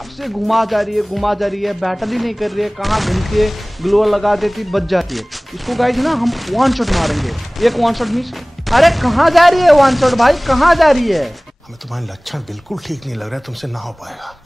कब से घुमा जा रही है घुमा जा रही है बैटल ही नहीं कर रही है कहाँ घूमती है ग्लोअर लगा देती बच जाती है। इसको गाइज़ ना हम वन शॉट मारेंगे। एक वन शॉट मिस अरे कहाँ जा रही है वन शॉट भाई? कहाँ जा रही है? हमें तुम्हारे लक्षण बिल्कुल ठीक नहीं लग रहा है तुमसे ना हो पाएगा।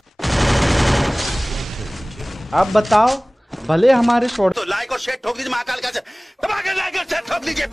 अब बताओ भले हमारे शॉर्ट तो लाइक और शेयर ठोक दीजिए महाकाल का धमाके लाइक और शेयर ठोक दीजिए